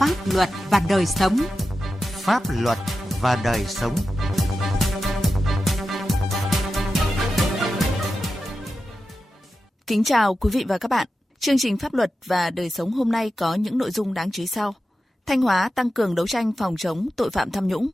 Pháp luật và đời sống. Pháp luật và đời sống. Kính chào quý vị và các bạn. Chương trình Pháp luật và đời sống hôm nay có những nội dung đáng chú ý sau. Thanh Hóa tăng cường đấu tranh phòng chống tội phạm tham nhũng.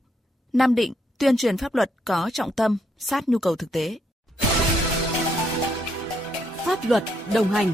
Nam Định tuyên truyền pháp luật có trọng tâm, sát nhu cầu thực tế. Pháp luật đồng hành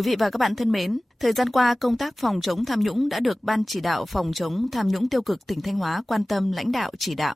Quý vị và các bạn thân mến, thời gian qua công tác phòng chống tham nhũng đã được Ban chỉ đạo phòng chống tham nhũng tiêu cực tỉnh Thanh Hóa quan tâm lãnh đạo chỉ đạo.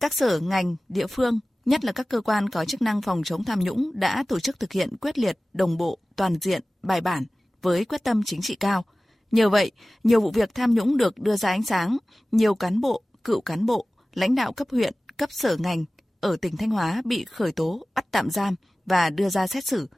Các sở ngành, địa phương, nhất là các cơ quan có chức năng phòng chống tham nhũng đã tổ chức thực hiện quyết liệt, đồng bộ, toàn diện, bài bản với quyết tâm chính trị cao. Nhờ vậy, nhiều vụ việc tham nhũng được đưa ra ánh sáng, nhiều cán bộ, cựu cán bộ, lãnh đạo cấp huyện, cấp sở ngành ở tỉnh Thanh Hóa bị khởi tố, bắt tạm giam và đưa ra xét xử.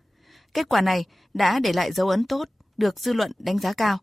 Kết quả này đã để lại dấu ấn tốt, được dư luận đánh giá cao.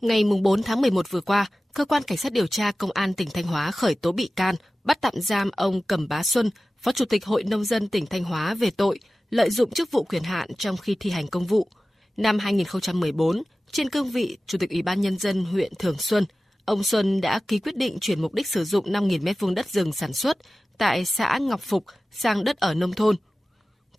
Ngày 4 tháng 11 vừa qua, Cơ quan Cảnh sát điều tra Công an tỉnh Thanh Hóa khởi tố bị can, bắt tạm giam ông Cẩm Bá Xuân, Phó Chủ tịch Hội Nông dân tỉnh Thanh Hóa về tội lợi dụng chức vụ quyền hạn trong khi thi hành công vụ. Năm 2014, trên cương vị Chủ tịch Ủy ban Nhân dân huyện Thường Xuân, ông Xuân đã ký quyết định chuyển mục đích sử dụng 5.000 m2 đất rừng sản xuất tại xã Ngọc Phục sang đất ở nông thôn.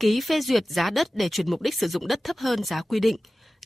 Ký phê duyệt giá đất để chuyển mục đích sử dụng đất thấp hơn giá quy định,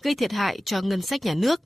gây thiệt hại cho ngân sách nhà nước.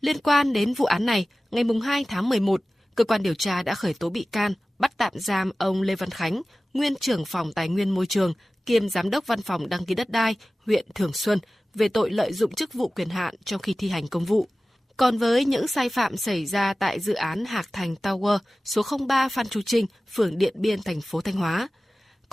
Liên quan đến vụ án này, ngày 2 tháng 11, cơ quan điều tra đã khởi tố bị can, bắt tạm giam ông Lê Văn Khánh, nguyên trưởng phòng tài nguyên môi trường, kiêm giám đốc văn phòng đăng ký đất đai huyện Thường Xuân về tội lợi dụng chức vụ quyền hạn trong khi thi hành công vụ. Còn với những sai phạm xảy ra tại dự án Hạc Thành Tower số 03 Phan Chu Trinh, phường Điện Biên, thành phố Thanh Hóa,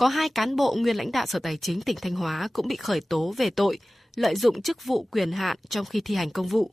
có hai cán bộ nguyên lãnh đạo Sở Tài chính tỉnh Thanh Hóa cũng bị khởi tố về tội lợi dụng chức vụ quyền hạn trong khi thi hành công vụ.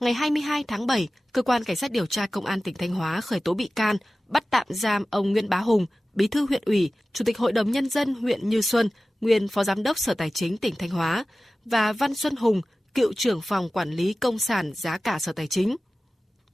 Ngày 22 tháng 7, cơ quan cảnh sát điều tra công an tỉnh Thanh Hóa khởi tố bị can, bắt tạm giam ông Nguyễn Bá Hùng, Bí thư huyện ủy, Chủ tịch Hội đồng nhân dân huyện Như Xuân, nguyên Phó Giám đốc Sở Tài chính tỉnh Thanh Hóa và Văn Xuân Hùng, cựu trưởng phòng quản lý công sản giá cả Sở Tài chính.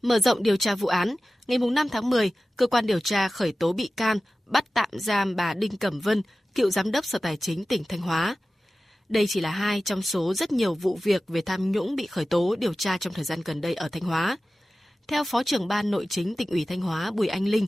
Mở rộng điều tra vụ án, ngày 5 tháng 10, cơ quan điều tra khởi tố bị can, bắt tạm giam bà Đinh Cẩm Vân, cựu giám đốc Sở Tài chính tỉnh Thanh Hóa. Đây chỉ là hai trong số rất nhiều vụ việc về tham nhũng bị khởi tố điều tra trong thời gian gần đây ở Thanh Hóa. Theo Phó trưởng ban nội chính tỉnh ủy Thanh Hóa Bùi Anh Linh,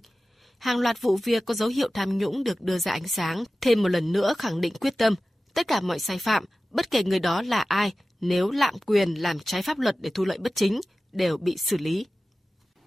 hàng loạt vụ việc có dấu hiệu tham nhũng được đưa ra ánh sáng, thêm một lần nữa khẳng định quyết tâm, tất cả mọi sai phạm, bất kể người đó là ai, nếu lạm quyền làm trái pháp luật để thu lợi bất chính, đều bị xử lý.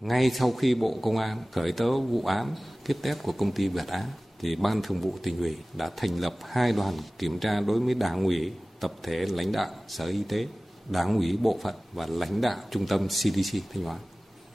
Ngay sau khi Bộ Công an khởi tố vụ án kit test của công ty Việt Á, thì Ban Thường vụ tỉnh ủy đã thành lập hai đoàn kiểm tra đối với Đảng ủy, tập thể lãnh đạo Sở Y tế, Đảng ủy bộ phận và lãnh đạo Trung tâm CDC Thanh Hóa.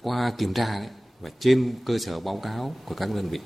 Qua kiểm tra đấy, và trên cơ sở báo cáo của các đơn vị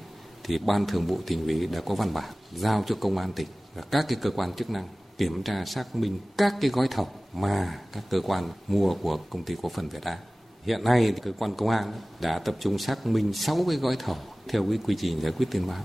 thì Ban Thường vụ tỉnh ủy đã có văn bản giao cho công an tỉnh và các cái cơ quan chức năng kiểm tra xác minh các cái gói thầu mà các cơ quan mua của công ty cổ phần Việt Á. Hiện nay thì cơ quan công an đã tập trung xác minh 6 cái gói thầu theo cái quy trình giải quyết tin báo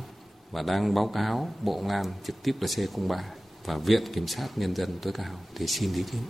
và đang báo cáo Bộ Công an trực tiếp là C03 và Viện Kiểm sát Nhân dân tối cao để xin ý kiến.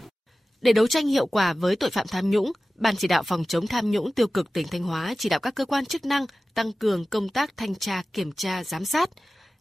Để đấu tranh hiệu quả với tội phạm tham nhũng, Ban chỉ đạo phòng chống tham nhũng tiêu cực tỉnh Thanh Hóa chỉ đạo các cơ quan chức năng tăng cường công tác thanh tra, kiểm tra, giám sát,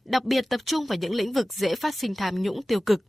đặc biệt tập trung vào những lĩnh vực dễ phát sinh tham nhũng tiêu cực.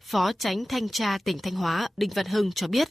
Phó Tránh Thanh tra tỉnh Thanh Hóa Đinh Văn Hưng cho biết,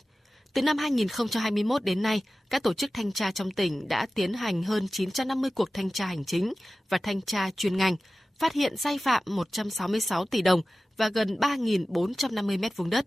từ năm 2021 đến nay, các tổ chức thanh tra trong tỉnh đã tiến hành hơn 950 cuộc thanh tra hành chính và thanh tra chuyên ngành, phát hiện sai phạm 166 tỷ đồng và gần 3.450 mét vuông đất.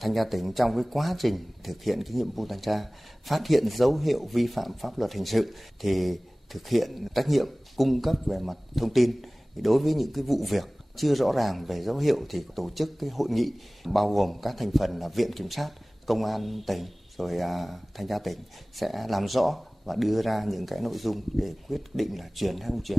Thanh tra tỉnh trong cái quá trình thực hiện cái nhiệm vụ thanh tra, phát hiện dấu hiệu vi phạm pháp luật hình sự thì thực hiện trách nhiệm cung cấp về mặt thông tin đối với những cái vụ việc chưa rõ ràng về dấu hiệu thì tổ chức cái hội nghị bao gồm các thành phần là viện kiểm sát, công an tỉnh rồi à, thanh tra tỉnh sẽ làm rõ và đưa ra những cái nội dung để quyết định là chuyển hay không chuyển.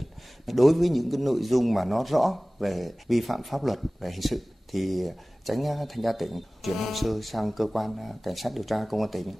Đối với những cái nội dung mà nó rõ về vi phạm pháp luật về hình sự thì tránh thanh tra tỉnh chuyển hồ sơ sang cơ quan à, cảnh sát điều tra công an tỉnh.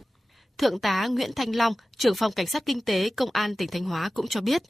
Thượng tá Nguyễn Thanh Long, trưởng phòng cảnh sát kinh tế công an tỉnh Thanh Hóa cũng cho biết,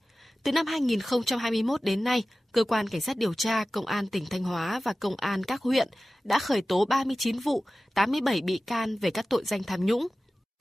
từ năm 2021 đến nay, cơ quan cảnh sát điều tra công an tỉnh Thanh Hóa và công an các huyện đã khởi tố 39 vụ, 87 bị can về các tội danh tham nhũng.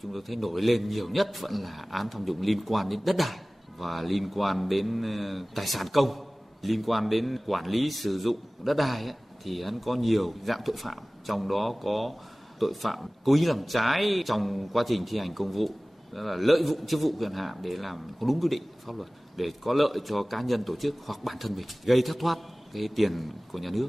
Chúng tôi thấy nổi lên nhiều nhất vẫn là án tham nhũng liên quan đến đất đai và liên quan đến ờ, tài sản công, liên quan đến quản lý sử dụng đất đai ấy, thì hắn có nhiều dạng tội phạm, trong đó có tội phạm cố ý làm trái trong quá trình thi hành công vụ, đó là lợi dụng chức vụ quyền hạn để làm không đúng quy định pháp luật để có lợi cho cá nhân tổ chức hoặc bản thân mình gây thất thoát cái tiền của nhà nước.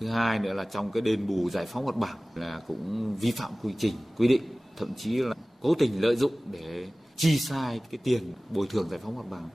Thứ hai nữa là trong cái đền bù giải phóng mặt bằng là cũng vi phạm quy trình quy định, thậm chí là cố tình lợi dụng để chi sai cái tiền bồi thường giải phóng mặt bằng.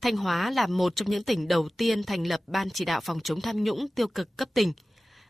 Thanh Hóa là một trong những tỉnh đầu tiên thành lập Ban chỉ đạo phòng chống tham nhũng tiêu cực cấp tỉnh.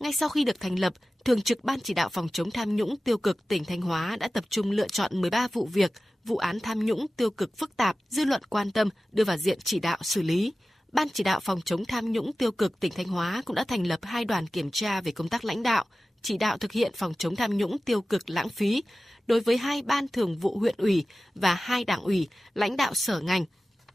Ngay sau khi được thành lập, Thường trực Ban chỉ đạo phòng chống tham nhũng tiêu cực tỉnh Thanh Hóa đã tập trung lựa chọn 13 vụ việc, vụ án tham nhũng tiêu cực phức tạp, dư luận quan tâm đưa vào diện chỉ đạo xử lý. Ban chỉ đạo phòng chống tham nhũng tiêu cực tỉnh Thanh Hóa cũng đã thành lập hai đoàn kiểm tra về công tác lãnh đạo, chỉ đạo thực hiện phòng chống tham nhũng tiêu cực lãng phí đối với hai ban thường vụ huyện ủy và hai đảng ủy, lãnh đạo sở ngành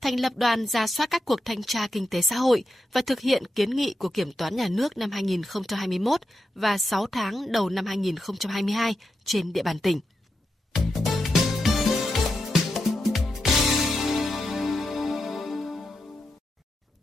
thành lập đoàn ra soát các cuộc thanh tra kinh tế xã hội và thực hiện kiến nghị của Kiểm toán Nhà nước năm 2021 và 6 tháng đầu năm 2022 trên địa bàn tỉnh.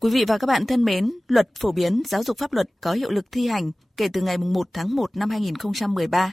Quý vị và các bạn thân mến, luật phổ biến giáo dục pháp luật có hiệu lực thi hành kể từ ngày 1 tháng 1 năm 2013.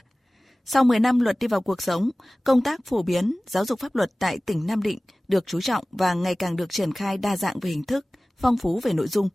Sau 10 năm luật đi vào cuộc sống, công tác phổ biến giáo dục pháp luật tại tỉnh Nam Định được chú trọng và ngày càng được triển khai đa dạng về hình thức, phong phú về nội dung.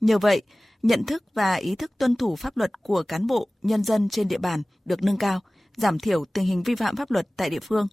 Nhờ vậy, nhận thức và ý thức tuân thủ pháp luật của cán bộ, nhân dân trên địa bàn được nâng cao, giảm thiểu tình hình vi phạm pháp luật tại địa phương.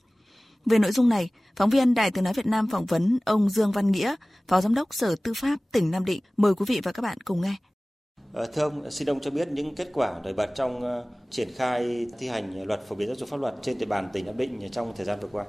Về nội dung này, phóng viên Đài Tiếng Nói Việt Nam phỏng vấn ông Dương Văn Nghĩa, Phó Giám đốc Sở Tư pháp tỉnh Nam Định. Mời quý vị và các bạn cùng nghe. Ờ, thưa ông, xin ông cho biết những kết quả nổi bật trong ờ, triển khai thi hành luật phổ biến giáo dục pháp luật trên địa bàn tỉnh Nam Định trong thời gian vừa qua.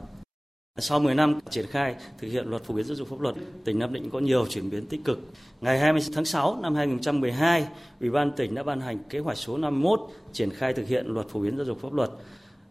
Sau 10 năm triển khai thực hiện luật phổ biến giáo dục pháp luật, tỉnh Nam Định có nhiều chuyển biến tích cực. Ngày 20 tháng 6 năm 2012, Ủy ban tỉnh đã ban hành kế hoạch số 51 triển khai thực hiện luật phổ biến giáo dục pháp luật.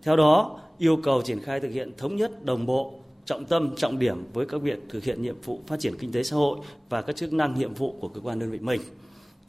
Theo đó, yêu cầu triển khai thực hiện thống nhất đồng bộ trọng tâm, trọng điểm với các việc thực hiện nhiệm vụ phát triển kinh tế xã hội và các chức năng nhiệm vụ của cơ quan đơn vị mình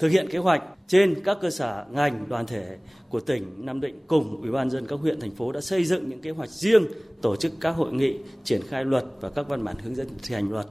thực hiện kế hoạch trên các cơ sở ngành đoàn thể của tỉnh Nam Định cùng Ủy ban dân các huyện thành phố đã xây dựng những kế hoạch riêng tổ chức các hội nghị triển khai luật và các văn bản hướng dẫn thi hành luật.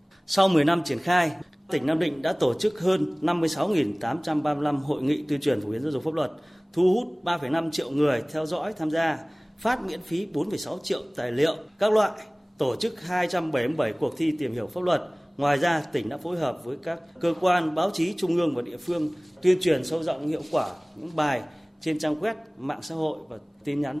Sau 10 năm triển khai, tỉnh Nam Định đã tổ chức hơn 56.835 hội nghị tuyên truyền phổ biến giáo dục pháp luật, thu hút 3,5 triệu người theo dõi tham gia, phát miễn phí 4,6 triệu tài liệu các loại, tổ chức 277 cuộc thi tìm hiểu pháp luật, Ngoài ra, tỉnh đã phối hợp với các cơ quan báo chí trung ương và địa phương tuyên truyền sâu rộng hiệu quả những bài trên trang web, mạng xã hội và tin nhắn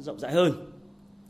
rộng rãi hơn.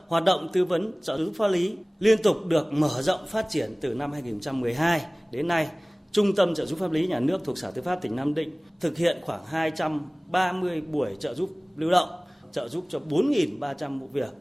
Hoạt động tư vấn trợ giúp pháp lý liên tục được mở rộng phát triển từ năm 2012 đến nay. Trung tâm trợ giúp pháp lý nhà nước thuộc Sở Tư pháp tỉnh Nam Định thực hiện khoảng 230 buổi trợ giúp lưu động, trợ giúp cho 4.300 vụ việc.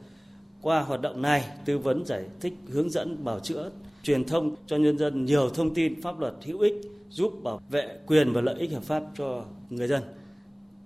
Qua hoạt động này, tư vấn giải thích, hướng dẫn, bảo chữa truyền thông cho nhân dân nhiều thông tin pháp luật hữu ích giúp bảo vệ quyền và lợi ích hợp pháp cho người dân.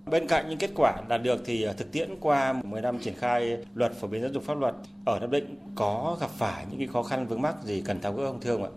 Bên cạnh những kết quả đạt được thì à, thực tiễn qua 10 năm triển khai luật phổ biến giáo dục pháp luật ở Nam Định có gặp phải những cái khó khăn vướng mắc gì cần tháo gỡ không thưa ông ạ?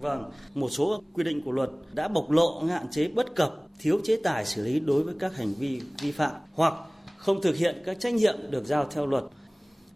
Vâng, một số quy định của luật đã bộc lộ hạn chế bất cập, thiếu chế tài xử lý đối với các hành vi vi phạm hoặc không thực hiện các trách nhiệm được giao theo luật.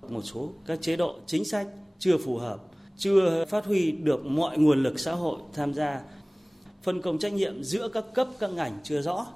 Một số các chế độ chính sách chưa phù hợp chưa phát huy được mọi nguồn lực xã hội tham gia. Phân công trách nhiệm giữa các cấp, các ngành chưa rõ.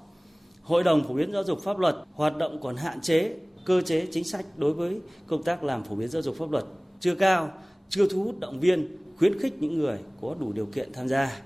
Hội đồng phổ biến giáo dục pháp luật, hoạt động còn hạn chế, cơ chế chính sách đối với công tác làm phổ biến giáo dục pháp luật chưa cao, chưa thu hút động viên, khuyến khích những người có đủ điều kiện tham gia.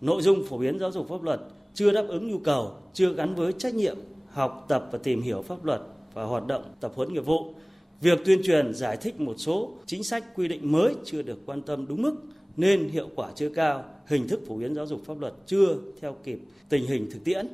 Nội dung phổ biến giáo dục pháp luật chưa đáp ứng nhu cầu, chưa gắn với trách nhiệm học tập và tìm hiểu pháp luật và hoạt động tập huấn nghiệp vụ. Việc tuyên truyền giải thích một số chính sách quy định mới chưa được quan tâm đúng mức nên hiệu quả chưa cao, hình thức phổ biến giáo dục pháp luật chưa theo kịp tình hình thực tiễn,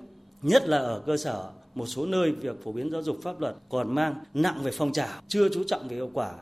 nhất là ở cơ sở một số nơi việc phổ biến giáo dục pháp luật còn mang nặng về phong trào, chưa chú trọng về hiệu quả.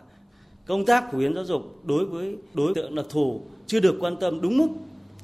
Công tác phổ biến giáo dục đối với đối tượng đặc thù chưa được quan tâm đúng mức,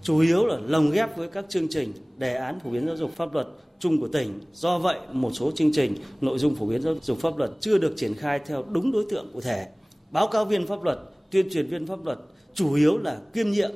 chủ yếu là lồng ghép với các chương trình, đề án phổ biến giáo dục pháp luật chung của tỉnh. Do vậy, một số chương trình, nội dung phổ biến giáo dục pháp luật chưa được triển khai theo đúng đối tượng cụ thể. Báo cáo viên pháp luật, tuyên truyền viên pháp luật chủ yếu là kiêm nhiệm.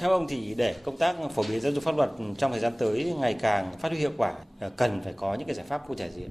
Theo ông thì để công tác phổ biến giáo dục pháp luật trong thời gian tới ngày càng phát huy hiệu quả, cần phải có những cái giải pháp cụ thể gì?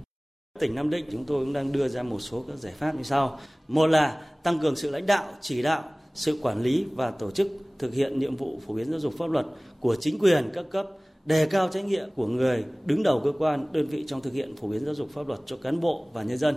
Tỉnh Nam Định chúng tôi cũng đang đưa ra một số các giải pháp như sau. Một là tăng cường sự lãnh đạo, chỉ đạo, sự quản lý và tổ chức thực hiện nhiệm vụ phổ biến giáo dục pháp luật của chính quyền các cấp đề cao trách nhiệm của người đứng đầu cơ quan, đơn vị trong thực hiện phổ biến giáo dục pháp luật cho cán bộ và nhân dân.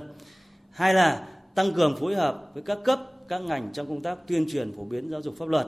Hai là tăng cường phối hợp với các cấp, các ngành trong công tác tuyên truyền phổ biến giáo dục pháp luật.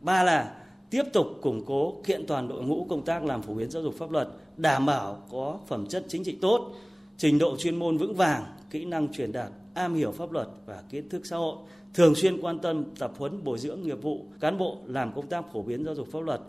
Ba là tiếp tục củng cố kiện toàn đội ngũ công tác làm phổ biến giáo dục pháp luật, đảm bảo có phẩm chất chính trị tốt, trình độ chuyên môn vững vàng, kỹ năng truyền đạt, am hiểu pháp luật và kiến thức xã hội, thường xuyên quan tâm tập huấn bồi dưỡng nghiệp vụ cán bộ làm công tác phổ biến giáo dục pháp luật.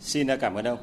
Xin cảm ơn ông.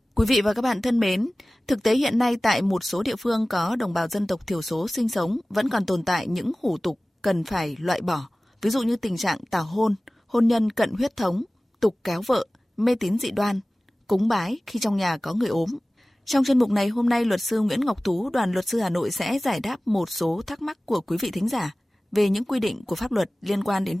Quý vị và các bạn thân mến, thực tế hiện nay tại một số địa phương có đồng bào dân tộc thiểu số sinh sống vẫn còn tồn tại những hủ tục cần phải loại bỏ, ví dụ như tình trạng tảo hôn, hôn nhân cận huyết thống, tục kéo vợ, mê tín dị đoan, cúng bái khi trong nhà có người ốm. Trong chuyên mục này hôm nay luật sư Nguyễn Ngọc Tú, đoàn luật sư Hà Nội sẽ giải đáp một số thắc mắc của quý vị thính giả về những quy định của pháp luật liên quan đến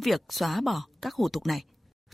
việc xóa bỏ các hủ tục này.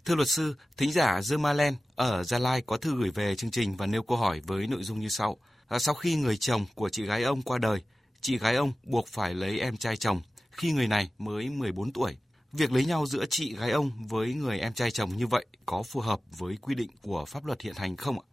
Thưa luật sư, thính giả Dương Ma Len ở Gia Lai có thư gửi về chương trình và nêu câu hỏi với nội dung như sau. À, sau khi người chồng của chị gái ông qua đời, chị gái ông buộc phải lấy em trai chồng khi người này mới 14 tuổi. Việc lấy nhau giữa chị gái ông với người em trai chồng như vậy có phù hợp với quy định của pháp luật hiện hành không ạ?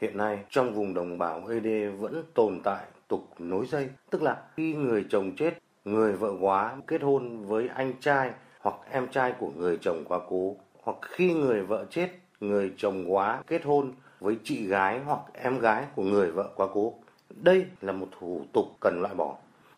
Hiện nay trong vùng đồng bào ED vẫn tồn tại tục nối dây, tức là khi người chồng chết, người vợ quá kết hôn với anh trai hoặc em trai của người chồng quá cố, hoặc khi người vợ chết, người chồng quá kết hôn với chị gái hoặc em gái của người vợ quá cố. Đây là một thủ tục cần loại bỏ.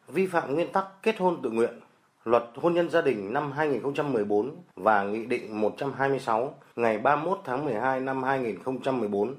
Vi phạm nguyên tắc kết hôn tự nguyện Luật hôn nhân gia đình năm 2014 và Nghị định 126 ngày 31 tháng 12 năm 2014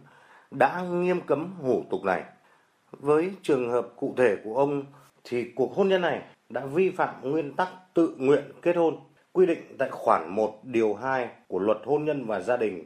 đã nghiêm cấm hủ tục này. Với trường hợp cụ thể của ông thì cuộc hôn nhân này đã vi phạm nguyên tắc tự nguyện kết hôn quy định tại khoản 1 điều 2 của Luật hôn nhân và gia đình.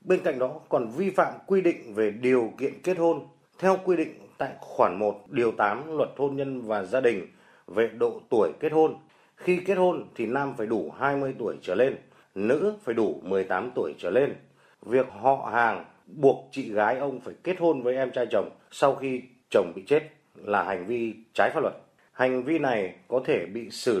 Bên cạnh đó còn vi phạm quy định về điều kiện kết hôn theo quy định tại khoản 1 điều 8 Luật hôn nhân và gia đình về độ tuổi kết hôn khi kết hôn thì nam phải đủ 20 tuổi trở lên, nữ phải đủ 18 tuổi trở lên. Việc họ hàng buộc chị gái ông phải kết hôn với em trai chồng sau khi chồng bị chết là hành vi trái pháp luật. Hành vi này có thể bị xử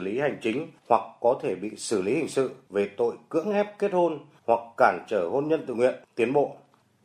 lý hành chính hoặc có thể bị xử lý hình sự về tội cưỡng ép kết hôn hoặc cản trở hôn nhân tự nguyện tiến bộ.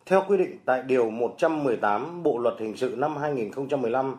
Theo quy định tại Điều 118 Bộ Luật Hình sự năm 2015,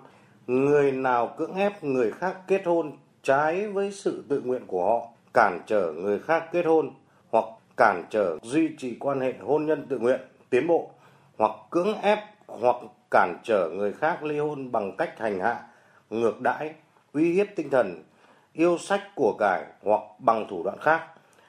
người nào cưỡng ép người khác kết hôn trái với sự tự nguyện của họ, cản trở người khác kết hôn hoặc cản trở duy trì quan hệ hôn nhân tự nguyện tiến bộ hoặc cưỡng ép hoặc cản trở người khác ly hôn bằng cách hành hạ, ngược đãi, uy hiếp tinh thần, yêu sách của cải hoặc bằng thủ đoạn khác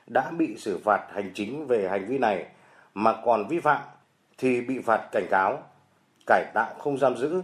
đã bị xử phạt hành chính về hành vi này mà còn vi phạm thì bị phạt cảnh cáo, cải tạo không giam giữ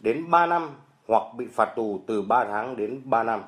đến 3 năm hoặc bị phạt tù từ 3 tháng đến 3 năm.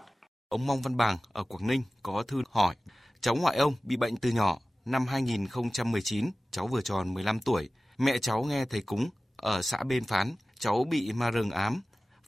Ông Mong Văn Bàng ở Quảng Ninh có thư hỏi, cháu ngoại ông bị bệnh từ nhỏ, năm 2019 cháu vừa tròn 15 tuổi, mẹ cháu nghe thầy cúng ở xã bên phán, cháu bị ma rừng ám,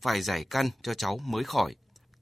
phải giải căn cho cháu mới khỏi.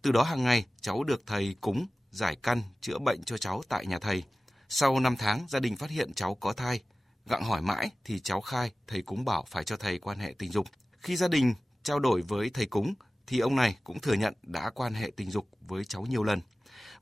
Từ đó hàng ngày cháu được thầy cúng giải căn chữa bệnh cho cháu tại nhà thầy. Sau 5 tháng gia đình phát hiện cháu có thai, gặng hỏi mãi thì cháu khai thầy cúng bảo phải cho thầy quan hệ tình dục. Khi gia đình trao đổi với thầy cúng thì ông này cũng thừa nhận đã quan hệ tình dục với cháu nhiều lần.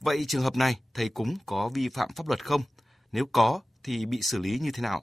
Vậy trường hợp này thầy cúng có vi phạm pháp luật không? Nếu có thì bị xử lý như thế nào?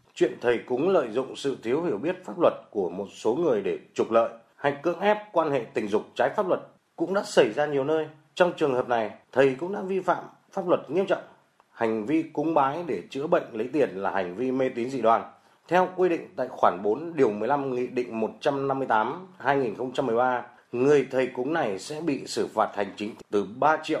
Chuyện thầy cúng lợi dụng sự thiếu hiểu biết pháp luật của một số người để trục lợi hay cưỡng ép quan hệ tình dục trái pháp luật cũng đã xảy ra nhiều nơi. Trong trường hợp này, thầy cũng đã vi phạm pháp luật nghiêm trọng. Hành vi cúng bái để chữa bệnh lấy tiền là hành vi mê tín dị đoan. Theo quy định tại khoản 4 điều 15 Nghị định 158 2013 người thầy cúng này sẽ bị xử phạt hành chính từ 3 triệu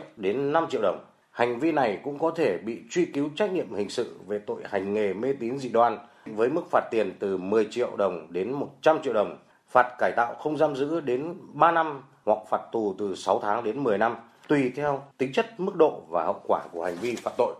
đến 5 triệu đồng. Hành vi này cũng có thể bị truy cứu trách nhiệm hình sự về tội hành nghề mê tín dị đoan với mức phạt tiền từ 10 triệu đồng đến 100 triệu đồng, phạt cải tạo không giam giữ đến 3 năm hoặc phạt tù từ 6 tháng đến 10 năm, tùy theo tính chất, mức độ và hậu quả của hành vi phạm tội.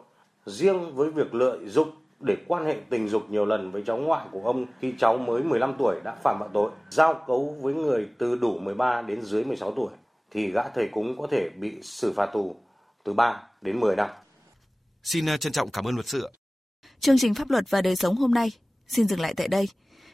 Riêng với việc lợi dụng để quan hệ tình dục nhiều lần với cháu ngoại của ông khi cháu mới 15 tuổi đã phạm vào tội giao cấu với người từ đủ 13 đến dưới 16 tuổi thì gã thầy cúng có thể bị xử phạt tù từ 3 đến 10 năm. Xin ờ, trân trọng cảm ơn luật sư. Chương trình pháp luật và đời sống hôm nay xin dừng lại tại đây.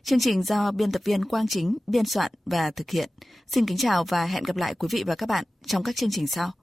Chương trình do biên tập viên Quang Chính biên soạn và thực hiện. Xin kính chào và hẹn gặp lại quý vị và các bạn trong các chương trình sau.